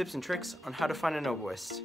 tips and tricks on how to find an oboist.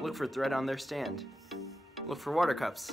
Look for thread on their stand. Look for water cups.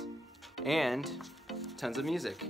And tons of music.